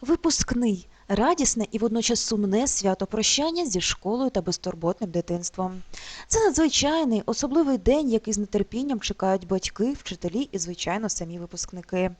Випускний радісне і водночас сумне свято прощання зі школою та безтурботним дитинством. Це надзвичайний, особливий день, який з нетерпінням чекають батьки, вчителі і, звичайно, самі випускники.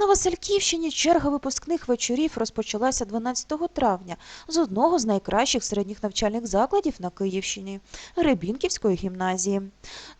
На Васильківщині черга випускних вечорів розпочалася 12 травня з одного з найкращих середніх навчальних закладів на Київщині Рибінківської гімназії.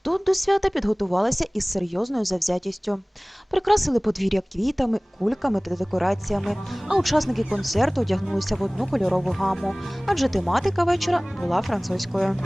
Тут до свята підготувалися із серйозною завзятістю. Прикрасили подвір'я квітами, кульками та декораціями, а учасники концерту одягнулися в одну кольорову гаму, адже тематика вечора була французькою.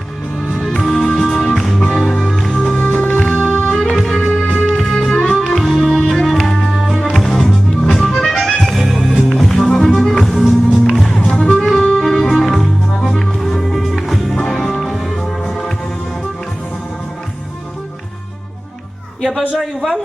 Я бажаю вам,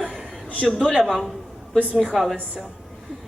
щоб доля вам посміхалася.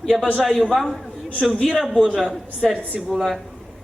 Я бажаю вам, щоб віра Божа в серці була.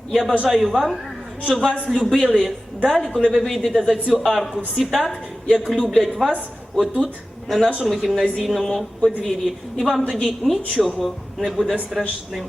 Я бажаю вам, щоб вас любили далі, коли ви вийдете за цю арку, всі так, як люблять вас отут, на нашому гімназійному подвір'ї. І вам тоді нічого не буде страшним.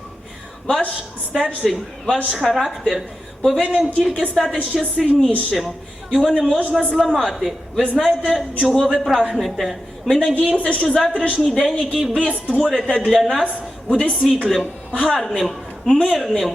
Ваш стержень, ваш характер повинен тільки стати ще сильнішим. Його не можна зламати. Ви знаєте, чого ви прагнете. Ми надіємося, що завтрашній день, який ви створите для нас, буде світлим, гарним, мирним,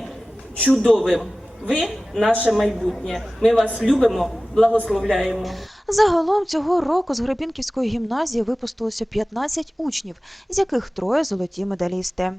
чудовим. Ви наше майбутнє. Ми вас любимо, благословляємо. Загалом цього року з Гребінківської гімназії випустилося 15 учнів, з яких троє золоті медалісти.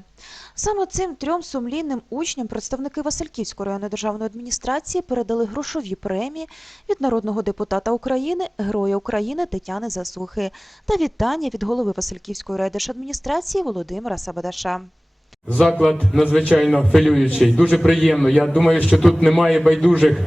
Саме цим трьом сумлінним учням представники Васильківської районної державної адміністрації передали грошові премії від народного депутата України, Героя України Тетяни Засухи та вітання від голови Васильківської райдержадміністрації Володимира Сабадаша. Заклад надзвичайно хвилюючий, дуже приємно. Я думаю, що тут немає байдужих.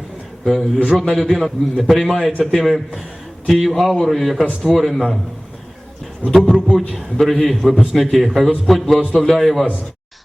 Е, Жодна людина не переймається тими тією аурою, яка створена. В добру путь, дорогі випускники. Хай Господь благословляє вас.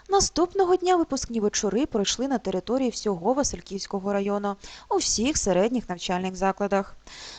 Наступного дня випускні вечори пройшли на території всього Васильківського району у всіх середніх навчальних закладах.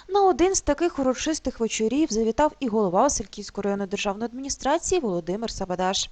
На один з таких урочистих вечорів завітав і голова Васильківської районної державної адміністрації Володимир Сабадаш.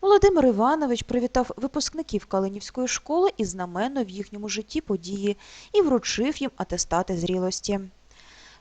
Володимир Іванович привітав випускників Калинівської школи із знаменної в їхньому житті події і вручив їм атестати зрілості.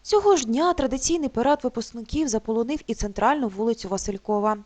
Цього ж дня традиційний парад випускників заполонив і центральну вулицю Василькова.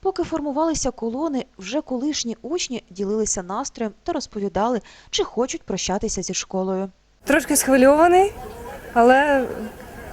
Поки формувалися колони, вже колишні учні ділилися настроєм та розповідали, чи хочуть прощатися зі школою. Трошки схвильований, але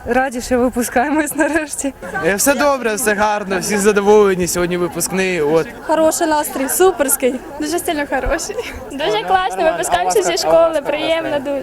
раді, що випускаємось нарешті. Е, Все добре, все гарно, всі задоволені. Сьогодні випускний. От Хороший настрій, суперський, дуже сильно хороший. Дуже класно, випускаємося зі школи, приємно дуже.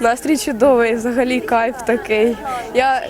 Настрій чудовий, взагалі кайф такий. Я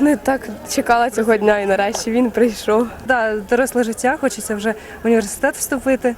не так чекала цього дня і нарешті він прийшов. Да, доросле життя, хочеться вже в університет вступити.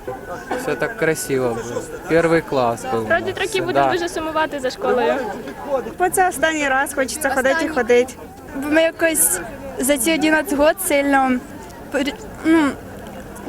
Все так красиво. Перший клас був. Правді трохи Да. дуже сумувати за школою. Бо це останній раз, хочеться ходити і ходити. Бо ми якось за ці 11 років сильно ну,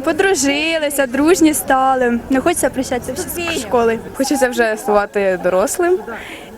подружилися, дружні стали. Не хочеться прощатися всі з школи. Хочеться вже ставати дорослим.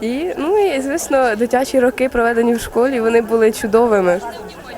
І, ну і, звісно, дитячі роки, проведені в школі, вони були чудовими.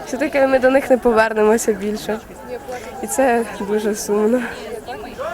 Все-таки ми до них не повернемося більше. І це дуже сумно.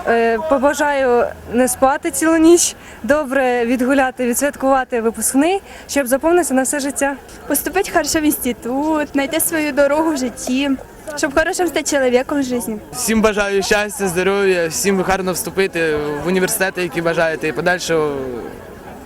Е, Побажаю не спати цілу ніч, добре відгуляти, відсвяткувати випускний, щоб заповнитися на все життя. Поступити в інститут, знайти свою дорогу в житті, щоб хорошим стати чоловіком в житті. всім бажаю щастя, здоров'я, всім гарно вступити в університети, які бажаєте, і подальшого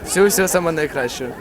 всього всього самого найкращого.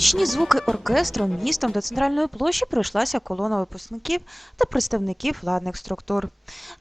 Гучні звуки оркестру містом до центральної площі пройшлася колона випускників та представників владних структур.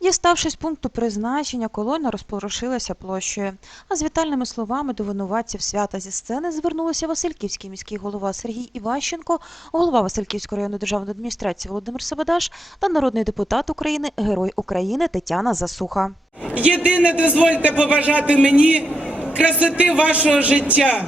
Діставшись пункту призначення, колона розпорошилася площею. А з вітальними словами до винуватців свята зі сцени звернулися Васильківський міський голова Сергій Іващенко, голова Васильківської районної державної адміністрації Володимир Сабадаш та народний депутат України, герой України Тетяна Засуха. Єдине дозвольте побажати мені красоти вашого життя,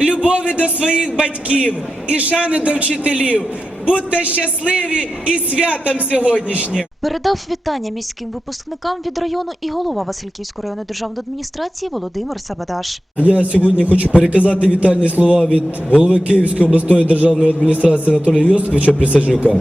любові до своїх батьків і шани до вчителів. Будьте щасливі і святом сьогоднішнім. Передав вітання міським випускникам від району і голова Васильківської районної державної адміністрації Володимир Сабадаш. Я сьогодні хочу переказати вітальні слова від голови Київської обласної державної адміністрації Анатолія Йосиповича Присяжнюка.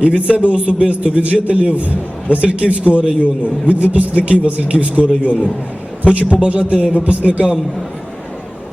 І від себе особисто, від жителів Васильківського району, від випускників Васильківського району. Хочу побажати випускникам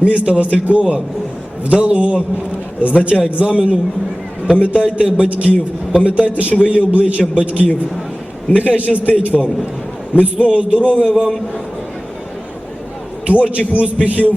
міста Василькова вдалого здаття екзамену. Пам'ятайте батьків, пам'ятайте, що ви є обличчям батьків. Нехай щастить вам. Міцного здоров'я вам, творчих успіхів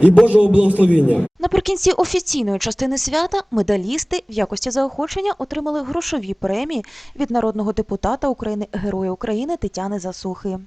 і Божого благословення. Наприкінці офіційної частини свята медалісти в якості заохочення отримали грошові премії від народного депутата України Героя України Тетяни Засухи.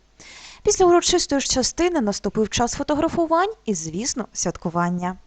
Після урочистої частини наступив час фотографувань і, звісно, святкування.